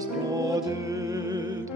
splendide,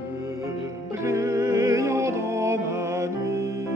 brillant dans ma nuit,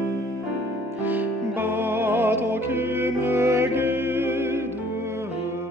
bateau qui me guide,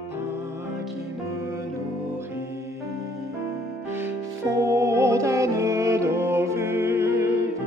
pain qui me nourrit, fontaine d'eau vive,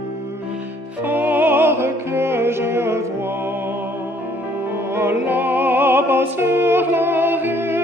phare que je vois, là-bas sur la rive,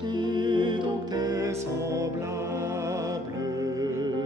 Qui donc t'est semblable,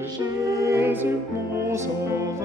Jésus mon sauveur,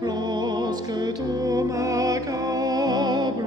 lorsque tout m'accable,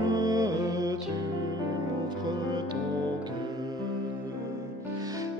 tu m'ouvres ton cœur.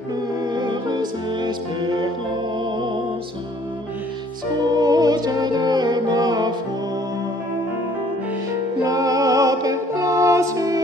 L'heureuse espérance, soutien de ma foi, la paix, l'assurance,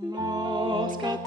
Lorsqu'à